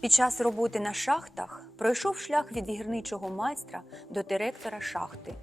Під час роботи на шахтах пройшов шлях від гірничого майстра до директора шахти.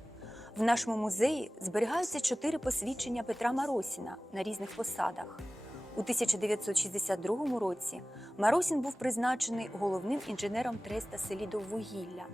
В нашому музеї зберігаються чотири посвідчення Петра Маросіна на різних посадах. У 1962 році Маросін був призначений головним інженером треста «Селідоввугілля».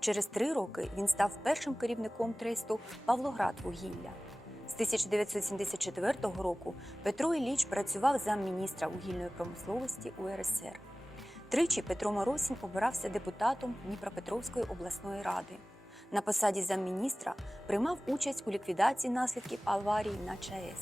Через три роки він став першим керівником тресту Павлоградвугілля. З 1974 року Петро Ілліч працював замміністра вугільної промисловості УРСР. Тричі Петро Моросін обирався депутатом Дніпропетровської обласної ради. На посаді замміністра приймав участь у ліквідації наслідків аварії на ЧАЕС.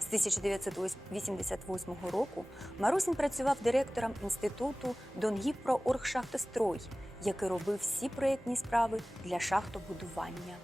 З 1988 року Марусін працював директором інституту Донгіпро-Оргшахтострой, який робив всі проєктні справи для шахтобудування.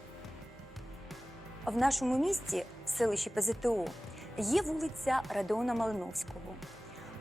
В нашому місті, в селищі ПЗТО, є вулиця Радіона Малиновського,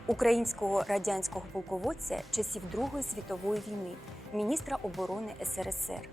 українського радянського полководця часів Другої світової війни, міністра оборони СРСР.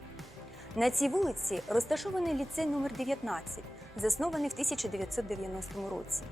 На цій вулиці розташований ліцей номер 19, заснований в 1990 році.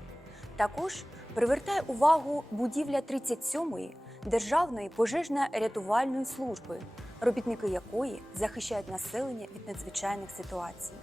Також привертає увагу будівля 37-ї Державної пожежно-рятувальної служби, робітники якої захищають населення від надзвичайних ситуацій.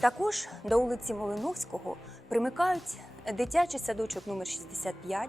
Також до вулиці Малиновського примикають дитячий садочок номер 65,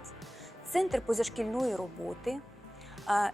центр позашкільної роботи,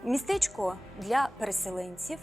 містечко для переселенців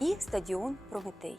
і стадіон Прометей.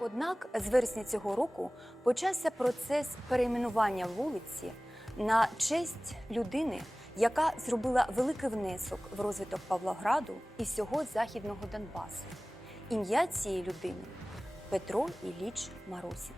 Однак з вересня цього року почався процес перейменування вулиці на честь людини, яка зробила великий внесок в розвиток Павлограду і всього західного Донбасу. Ім'я цієї людини Петро Ілліч Марусін.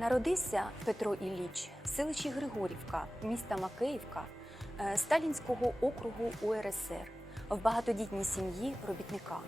Народився Петро Ілліч в селищі Григорівка, міста Макеївка, Сталінського округу УРСР в багатодітній сім'ї робітника.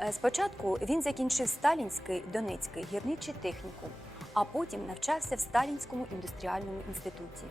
Е, Спочатку він закінчив Сталінський Донецький гірничий технікум, а потім навчався в Сталінському індустріальному інституті.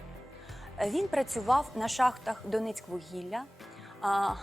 Е, Він працював на шахтах Донецьквугілля, а,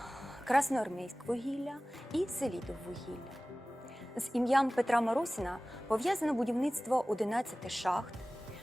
Красноармійськвугілля і Селідоввугілля. З ім'ям Петра Маросіна пов'язано будівництво 11 шахт,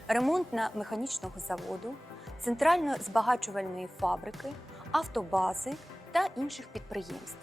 ремонтно-механічного заводу, центрально-збагачувальної фабрики, автобази та інших підприємств,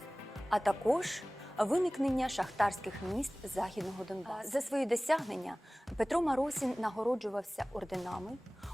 а також виникнення шахтарських міст Західного Донбасу. За свої досягнення Петро Маросін нагороджувався орденами,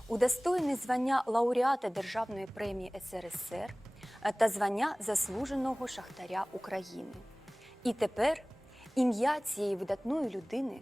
удостоєний звання лауреата Державної премії СРСР та звання заслуженого шахтаря України. І тепер ім'я цієї видатної людини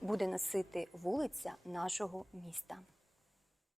буде, носити вулиця нашого міста.